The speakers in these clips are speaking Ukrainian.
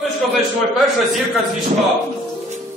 Сонечко зайшло, і перша зірка зійшла.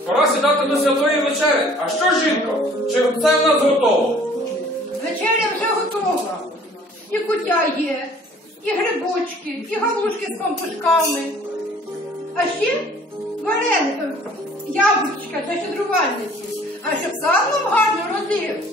Пора сідати до святої вечері. А що, жінко? Чи все в нас готово? Вечеря вже готова. І кутя є, і грибочки, і галушки з пампушками. А ще вареники, яблучка та щедрувальниці. А щоб сам нам гарно родив.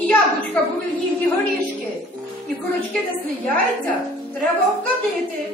І, яблучка були в нім, і горішки. І курочки несли яйця, треба обкатити.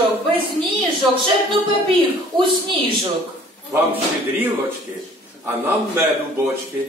Ручок, без ніжок, шепну папір у сніжок. Вам щедрівочки, а нам меду бочки.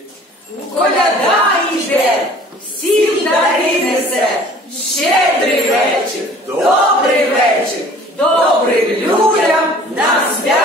Коляда йде, всім дари несе. Щедрий вечір, добрий вечір, добрим людям на свят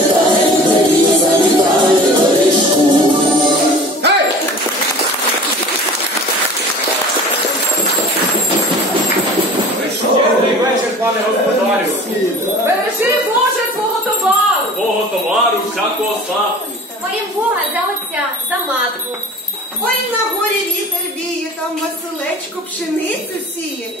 Василечко пшеницю сіє. Сіє,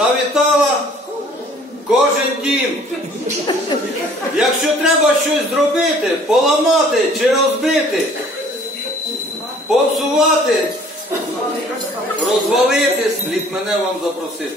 завітала кожен дім. Якщо треба щось зробити, поламати чи розбити, повсувати, розвалити, слід мене вам запросити.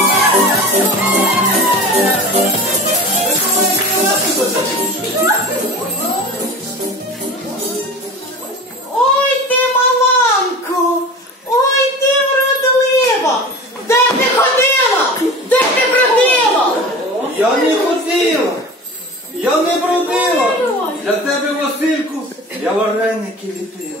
Я вареники ліпила.